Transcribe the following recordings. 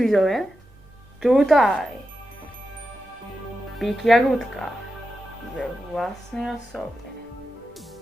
widzowie. Tutaj. Pik Jagódka. We własnej osobie.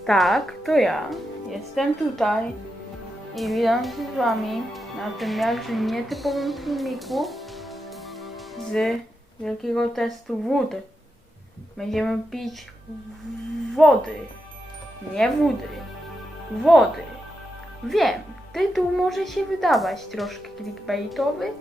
Tak, to ja. Jestem tutaj. I witam się z wami na tym jakże nietypowym filmiku z wielkiego testu wód. Będziemy pić wody. Nie wody. Wody. Wiem, tytuł może się wydawać troszkę clickbaitowy,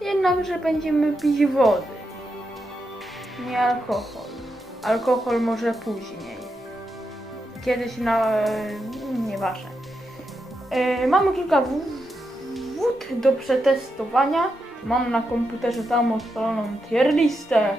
jednakże będziemy pić wody. Nie alkohol. Alkohol może później. Kiedyś na... e, nieważne. E, mamy kilka wód do przetestowania. Mam na komputerze tam odpaloną tier listę.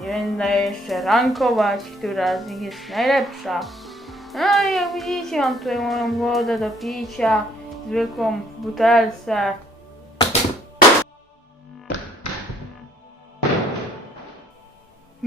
Nie będę jeszcze rankować, która z nich jest najlepsza. No i jak widzicie, mam tutaj moją wodę do picia, zwykłą butelce.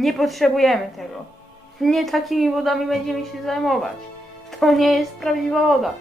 Nie potrzebujemy tego. Nie takimi wodami będziemy się zajmować. To nie jest prawdziwa woda.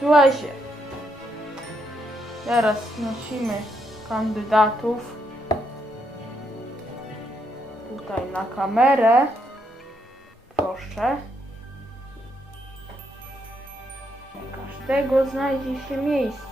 Słuchajcie. Teraz nosimy kandydatów tutaj na kamerę. Proszę. Każdego znajdzie się miejsce.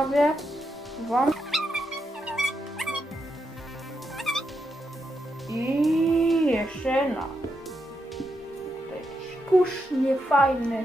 Przedstawię wam. I jeszcze na. Jakiś kurz niefajny.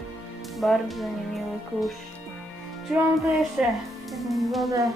Bardzo niemiły kurz. Czy mam tu jeszcze jakąś wodę?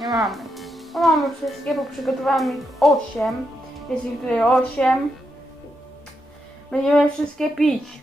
Nie mamy. No mamy wszystkie, bo przygotowałam ich 8. Jest ich tutaj 8. Będziemy wszystkie pić.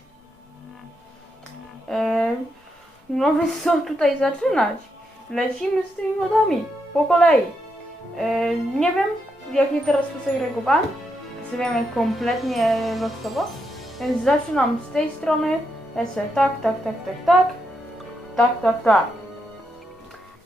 Eee, no więc co tutaj zaczynać? Lecimy z tymi wodami. Po kolei. Eee, nie wiem, jak je teraz posegregowałem. Stawiamy kompletnie losowo. Więc zaczynam z tej strony. Lecę tak, tak, tak, tak, tak. Tak, tak, tak.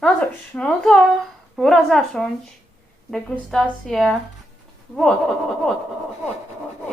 No cóż, no to pora zacząć degustację wody. Wody. Wody. Wody.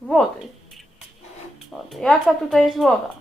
Wody. Jaka tutaj jest woda?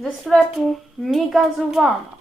Ze sklepu niegazowana.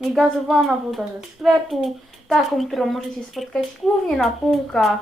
Niegazowana woda ze sklepu. Taką, którą możecie spotkać głównie na półkach.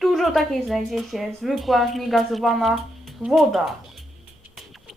Dużo takiej znajdziecie. Zwykła, niegazowana woda.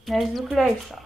Najzwyklejsza.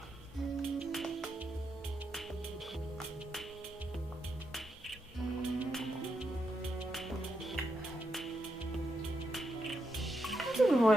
Co to było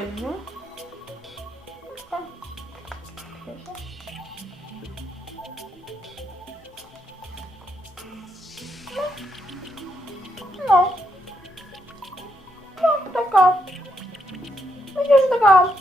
taka.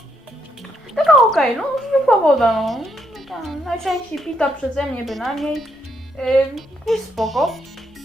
Taka okej, no zwykła woda, no. Taka najczęściej pita przeze mnie bynajmniej. Yy, jest spoko.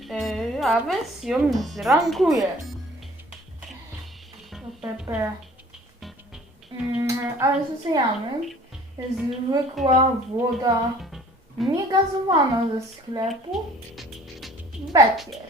Yy, a więc ją zrankuję. PPP. Mm, ale zostajamy. Zwykła woda niegazowana ze sklepu. Bekier.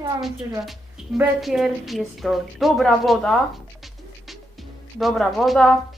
Ja myślę, że Bekier jest to dobra woda. Dobra woda.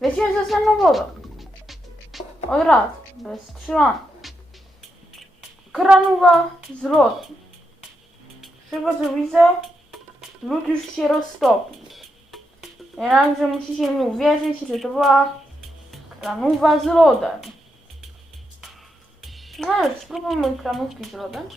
Lecimy ze znaną wodą. Od razu, bez trzymania. Kranowa z lodem. Z tego co widzę, lód już się roztopi. Jednakże musicie mi uwierzyć, że to była kranowa z lodem. No już, spróbujmy kranówki z lodem.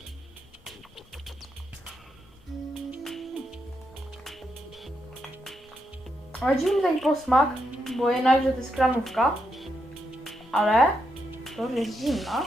Ma dziwny posmak, bo jednakże to jest kranówka. Ale to już jest zimna.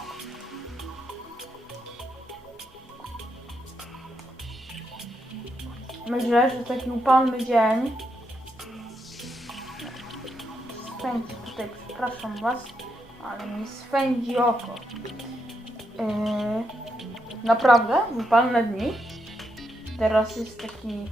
Myślę, że taki upalny dzień. Swędzi tutaj, przepraszam was, ale mi swędzi oko. Yy, naprawdę, upalne dni. Teraz jest taki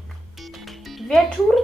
wieczór.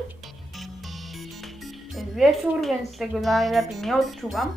Jest wieczór, więc tego najlepiej nie odczuwam,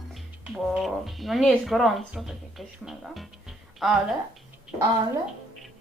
bo no nie jest gorąco, tak jakoś mega. Ale, ale,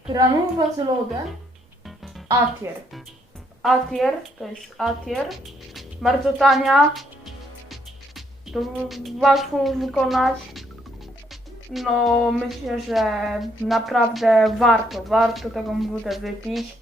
granuwa z lodem Atier. Atier, to jest Atier. Bardzo tania. To łatwo wykonać. No, myślę, że naprawdę warto, warto taką wodę wypić.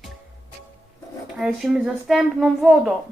A Lecimy zastępną wodą.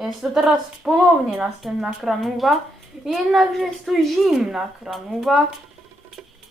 Jest to teraz ponownie następna kranuwa, jednakże jest to zimna kranuwa,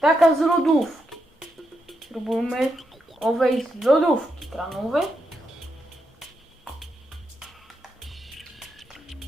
taka z lodówki. Spróbujmy owej z lodówki kranuwy.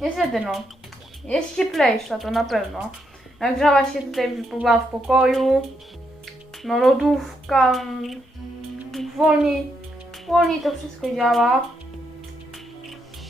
Niestety no, jest cieplejsza to na pewno. Nagrzała się tutaj była w pokoju. No lodówka mm, wolniej, wolniej to wszystko działa.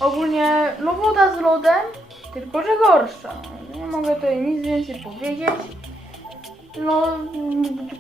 Ogólnie no woda z lodem, tylko że gorsza. Nie mogę tutaj nic więcej powiedzieć. No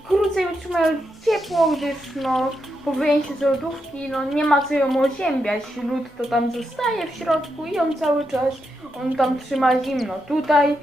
krócej utrzymają ciepło, gdyż no po wyjęciu z lodówki no nie ma co ją oziębiać. Lód to tam zostaje w środku i on cały czas on tam trzyma zimno. Tutaj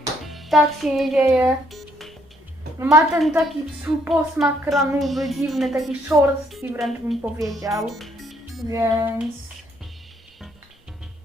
tak się nie dzieje. Ma ten taki posmak kranowy, dziwny, taki szorstki wręcz bym powiedział. Więc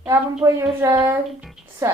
ja bym powiedział, że C.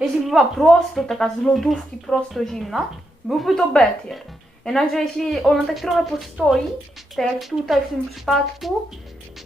Jeśli by była prosto, taka z lodówki prosto zimna, byłby to Betier. Jednakże jeśli ona tak trochę postoi, tak jak tutaj w tym przypadku,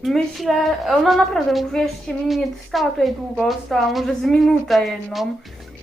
myślę, ona naprawdę, uwierzcie mi, nie stała tutaj długo, stała może z minutę jedną.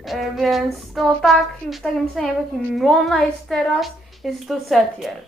E, Więc to tak, już w takim stanie, w jakim ona jest teraz, jest to Setier.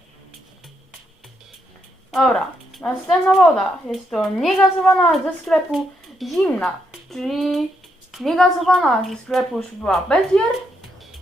Dobra, następna woda. Jest to niegazowana ze sklepu zimna, czyli niegazowana ze sklepu już była Betier,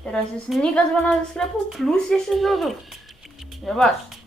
teraz jest niegazowana ze sklepu plus jeszcze z lodówki. Zobaczcie.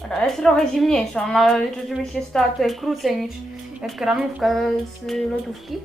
Dobra, jest trochę zimniejsza, ona rzeczywiście stała tutaj krócej niż jak kranówka z lodówki.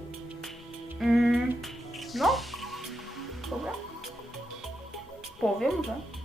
Mm, no, powiem. Powiem, że.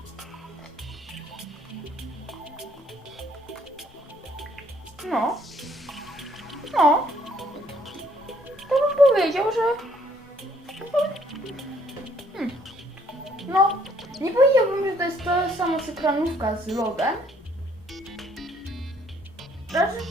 No. No. To bym powiedział, że. Hmm. No, nie powiedziałbym, że to jest to samo co kranówka z lodem. Raczej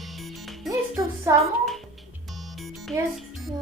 nie jest to samo. Jest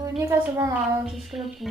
y, niegazowana ze sklepu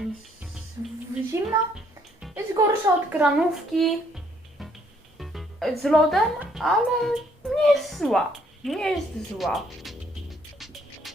zimna. Jest gorsza od kranówki z lodem, ale nie jest zła. Nie jest zła.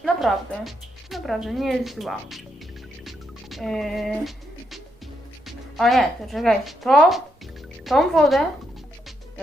Naprawdę. Naprawdę, nie jest zła. Yy... O nie, to czekajcie. To, tą wodę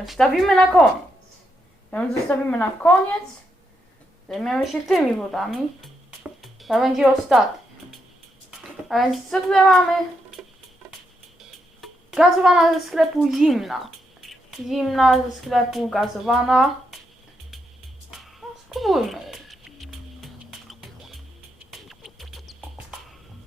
zostawimy na koniec. Ją zostawimy na koniec. Zajmiemy się tymi wodami. To będzie ostatni. A więc co tutaj mamy? Gazowana ze sklepu zimna. Zimna ze sklepu gazowana. Spróbujmy.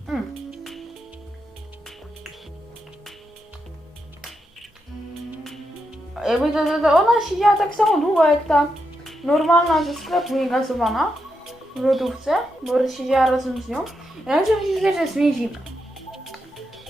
Mm. Jakby to, to, to ona siedziała tak samo długo jak ta normalna ze sklepu niegazowana w lodówce, bo siedziała razem z nią. Jednakże myślę, że zimno.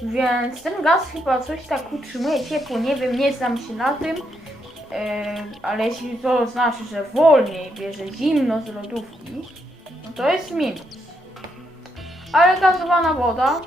Więc ten gaz chyba coś tak utrzymuje ciepło, nie wiem, nie znam się na tym. Ale jeśli to znaczy, że wolniej bierze zimno z lodówki, no to jest minus. Ale gazowana woda,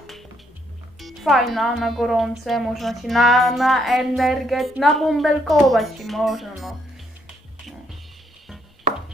fajna, na gorące, można się na, na energet, nabąbelkować się można, no.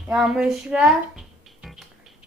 Ja myślę,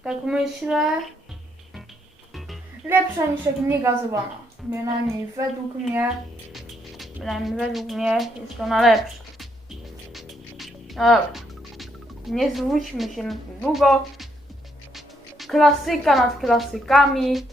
tak myślę, lepsza niż jak niegazowana. Bynajmniej według mnie, bynajmniej według mnie jest ona lepsza. Nie zwódźmy się na tym długo. Klasyka nad klasykami,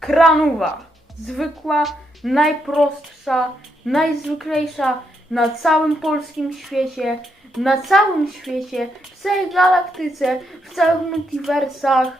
kranuwa. Zwykła, najprostsza, najzwyklejsza na całym polskim świecie, na całym świecie, w całej galaktyce, w całych multiversach,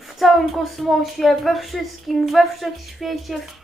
w całym kosmosie, we wszystkim, we wszechświecie, w-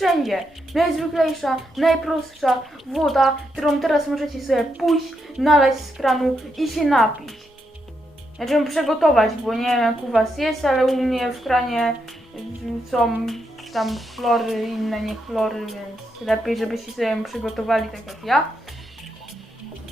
wszędzie. Najzwyklejsza, najprostsza woda, którą teraz możecie sobie pójść, nalać z kranu i się napić. Znaczy przygotować, bo nie wiem jak u was jest, ale u mnie w kranie są tam chlory, inne nie chlory, więc lepiej żebyście sobie ją przygotowali tak jak ja.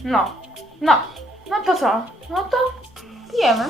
No, no, no to co? No to pijemy.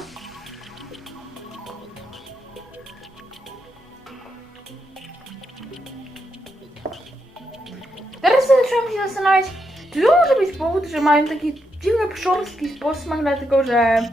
Teraz zacząłem się zastanawiać, czy to może być powód, że mają taki dziwny przorski posmak, dlatego że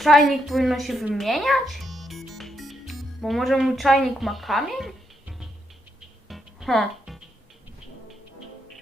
czajnik powinno się wymieniać? Bo może mój czajnik ma kamień? Hm.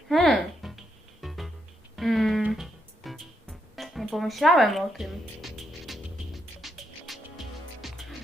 Hmm. Mm. Nie pomyślałem o tym.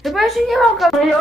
Chyba jeszcze nie mam kamienia.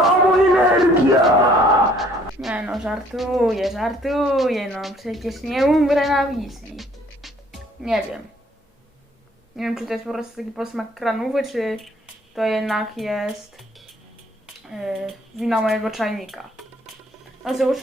Nie no, żartuję, żartuję, no przecież nie umrę na wizji. Nie wiem. Nie wiem, czy to jest po prostu taki posmak kranówy, czy to jednak jest yy, wina mojego czajnika. No cóż,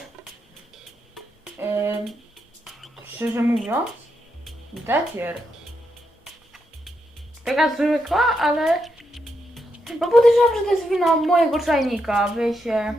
yy, szczerze mówiąc, dekier. Taka zwykła, ale no podejrzewam, że to jest wina mojego czajnika, wiecie.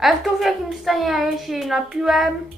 Ale to w jakim stanie ja się napiłem,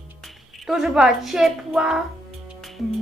to, że była ciepła,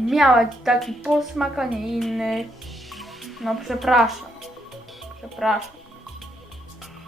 miała taki posmak, a nie inny. No przepraszam. Przepraszam.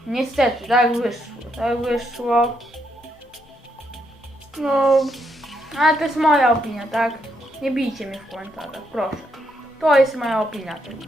Niestety, tak wyszło. Tak wyszło. No, ale to jest moja opinia, tak? Nie bijcie mnie w komentarzach, proszę. To jest moja opinia tylko.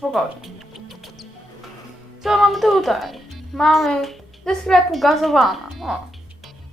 Spokojnie. Co mamy tutaj? Mamy ze sklepu gazowana. O.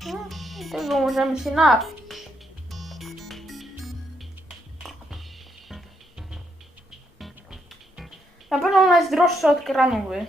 No, i tego możemy się napić. Na pewno ona jest droższa od kranówy.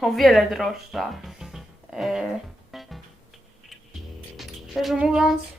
O wiele droższa. Yy. Szczerze mówiąc.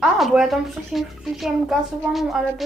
A, bo ja tam wcześniej wrzuciłem gazowaną, ale to,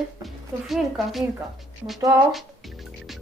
to chwilka, chwilka. Bo to.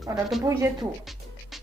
Dobra, to pójdzie tu.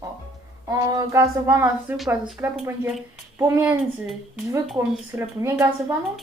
O. o gazowana zwykła ze sklepu będzie pomiędzy zwykłą ze sklepu niegazowaną.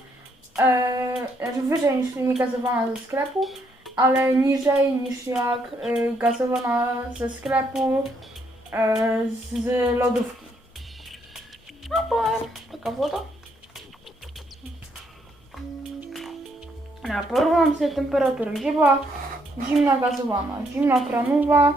E, znaczy wyżej niż niegazowana ze sklepu, ale niżej niż jak y, gazowana ze sklepu e, z lodówki. No powiem, taka woda. Ja porównam sobie temperaturę. Gdzie zimna gazowana? Zimna kranowa,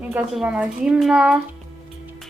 niegazowana zimna,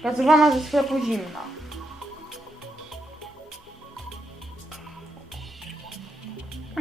gazowana ze sklepu zimna.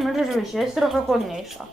No rzeczywiście, jest trochę chłodniejsza.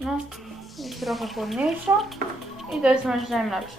No, jest trochę chłodniejsza i to jest moim zdaniem lepsze.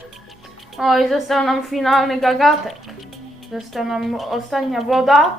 O i został nam finalny gagatek. Została nam ostatnia woda.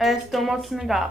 Jest to mocny gaz.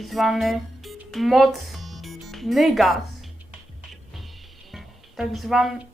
Tak zwany mocny gaz. Tak zwany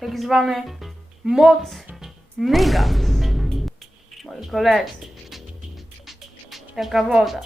tak zwany mocny gaz. Moi koledzy. Taka woda.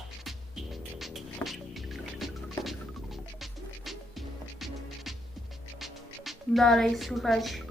Dalej słychać,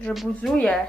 że buzuje.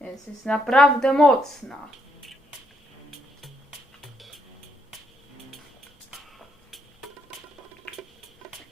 Więc jest naprawdę mocna.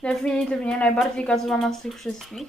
Definitywnie najbardziej gazowana z tych wszystkich.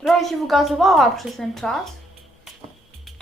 Trochę się wygazowała przez ten czas.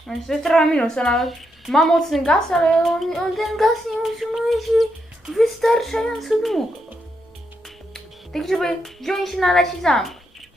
Więc to jest trochę minus, ale ma mocny gaz, ale on, on ten gaz nie utrzymuje się wystarczająco długo. Tak, żeby wziąć się nalać i zamknąć.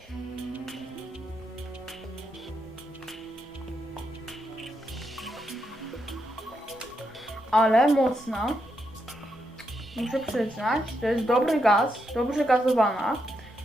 Ale mocna. Muszę przyznać, to jest dobry gaz, dobrze gazowana.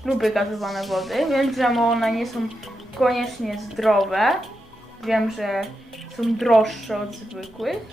Lubię gazowane wody. Wiem, że one nie są koniecznie zdrowe. Wiem, że są droższe od zwykłych.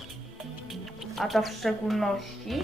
A ta w szczególności.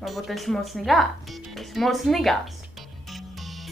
No bo to jest mocny gaz. To jest mocny gaz.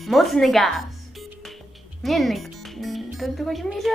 Mocny gaz. Nie nyk. To, to chodzi mi, że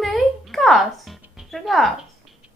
my gaz. Że gaz.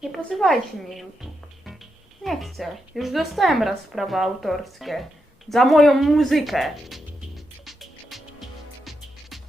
Nie pozywajcie mnie YouTube. Nie chcę. Już dostałem raz prawa autorskie. Za moją muzykę.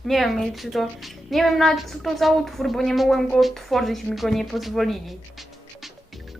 Nie wiem, czy to... Nie wiem nawet co to za utwór, bo nie mogłem go odtworzyć, mi go nie pozwolili.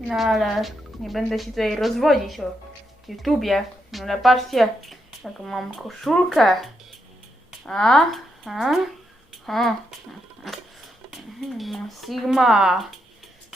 No ale nie będę się tutaj rozwodzić o YouTubie. No ale patrzcie, jaką mam koszulkę. A? A? A. Mhm, Sigma.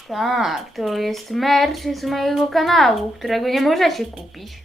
Tak, to jest merch z mojego kanału, którego nie możecie kupić.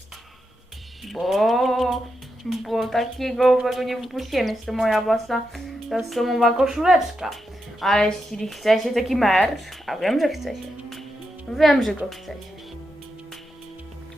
Bo, bo takiego owego nie wypuściłem. Jest to moja własna customowa koszuleczka. Ale jeśli chcecie taki merch, a wiem, że chcecie. Wiem, że go chcecie.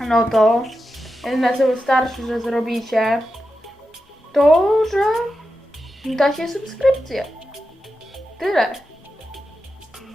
No to jedyne co wystarczy, że zrobicie to, że dacie subskrypcję. Tyle.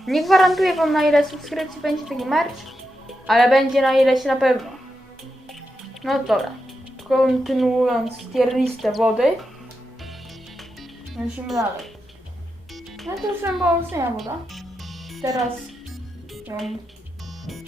Nie gwarantuję wam na ile subskrypcji będzie taki merch, ale będzie na ileś na pewno. No dobra. Kontynuując tier wody. Lecimy dalej. No to już była ostatnia woda. Teraz ją...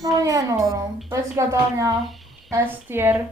No nie no, bez gadania S tier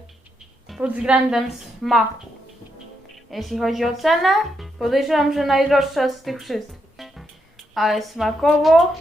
pod względem smaku. Jeśli chodzi o cenę, podejrzewam, że najdroższa z tych wszystkich. Ale smakowo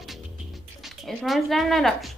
jest moim zdaniem najlepsza.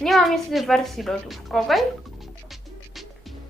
Nie mam niestety wersji lodówkowej,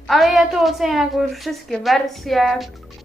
ale ja to oceniam jako już wszystkie wersje,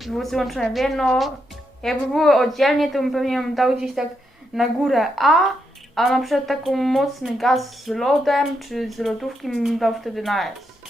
były złączone w jedno. Jakby były oddzielnie, to bym pewnie dał gdzieś tak na górę A, a na przykład taką mocny gaz z lodem, czy z lodówki bym dał wtedy na S.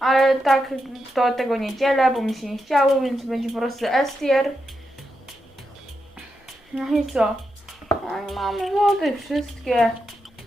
Ale tak, to tego nie dzielę, bo mi się nie chciało, więc będzie po prostu S tier. No i co? No i mamy wody, wszystkie,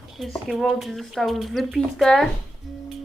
wszystkie wody zostały wypite.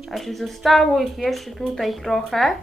Znaczy zostało ich jeszcze tutaj trochę.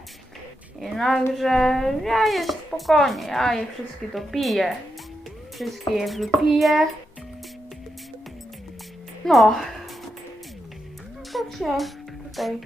Jednakże ja jest spokojnie, ja je wszystkie dopiję. Wszystkie je wypiję. No. Tak się tutaj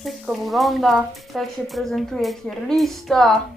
wszystko wygląda. Tak się prezentuje tier lista.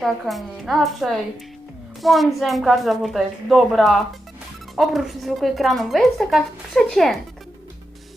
Tak, a nie inaczej. Moim zdaniem każda woda jest dobra. Oprócz zwykłej kranowej jest taka przeciętna.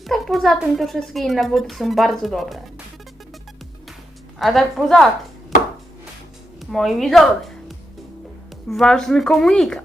Tak poza tym to wszystkie inne wody są bardzo dobre. A tak poza tym, moi widzowie, ważny komunikat.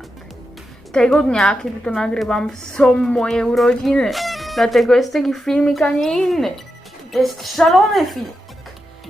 Tego dnia, kiedy to nagrywam, są moje urodziny. Dlatego jest taki filmik, a nie inny. Jest szalony filmik.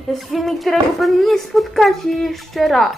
Jest filmik, którego pewnie nie spotkacie jeszcze raz.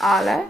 Ale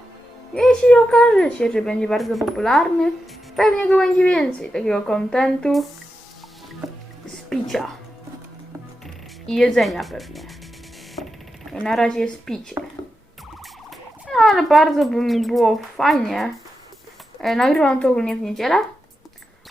jeśli okaże się, że będzie bardzo popularny, pewnie go będzie więcej takiego kontentu z picia i jedzenia pewnie. Na razie jest picie. No ale bardzo by mi było fajnie. E, nagrywam to ogólnie w niedzielę.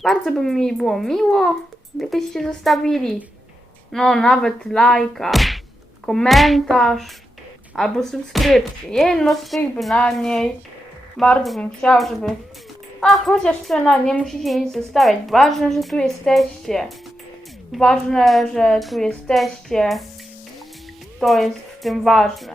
Bardzo by mi było miło, gdybyście zostawili no nawet lajka, komentarz albo subskrypcję. Jedno z tych bynajmniej. Bardzo bym chciał, żeby... A chociaż to na nie musicie nic zostawiać. Ważne, że tu jesteście. Ważne, że tu jesteście. To jest w tym ważne.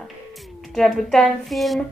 Żeby ten film,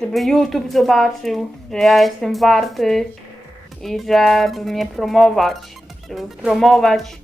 żeby YouTube zobaczył, że ja jestem warty i żeby mnie promować. Żeby promować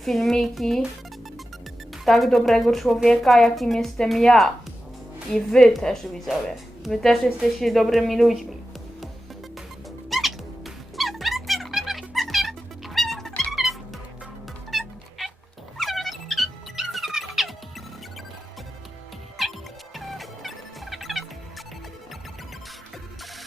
filmiki tak dobrego człowieka, jakim jestem ja. I wy też, widzowie. Wy też jesteście dobrymi ludźmi.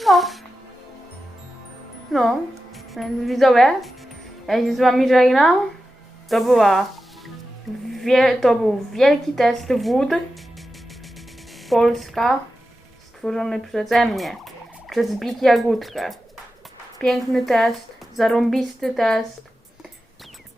No. No. Więc widzowie, ja się z wami żegnam. To była... Wie, to był wielki test wód. Polska, stworzony przeze mnie, przez Big Jagódkę. Piękny test, zarąbisty test.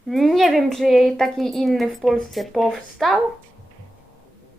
Nie wiem, czy jej taki inny w Polsce powstał.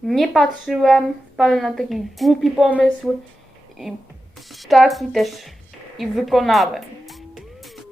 Nie patrzyłem, wpadłem na taki głupi pomysł i taki też i wykonałem.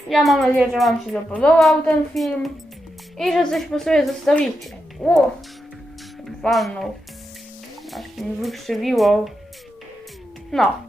Ja mam nadzieję, że Wam się podobał ten film i że coś po sobie zostawicie. Ło! Walnął. Aż mi wykrzywiło. No.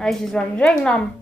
A ja się z wami żegnam.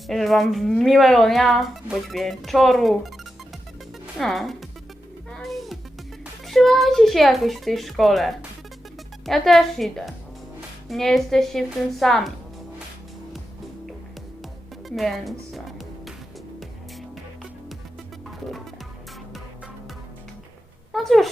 Życzę wam miłego dnia, bądź wieczoru. No. no trzymajcie się jakoś w tej szkole. Ja też idę. Nie jesteście w tym sami. Więc no. Kurde. No cóż,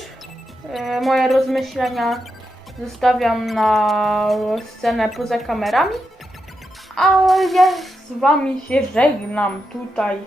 moje rozmyślenia zostawiam na scenę poza kamerami. A ja z wami się żegnam tutaj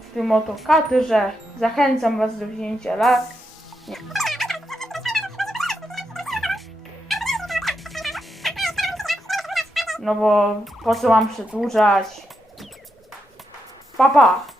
w tym oto kadrze. Zachęcam was do wzięcia lat. No bo po co mam przedłużać? Papa! Pa.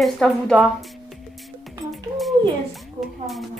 Jest ta woda? No tu jest, kochana.